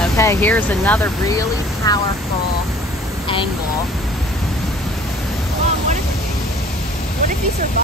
Okay, here's another really powerful angle. Mom, what if, what if he survives?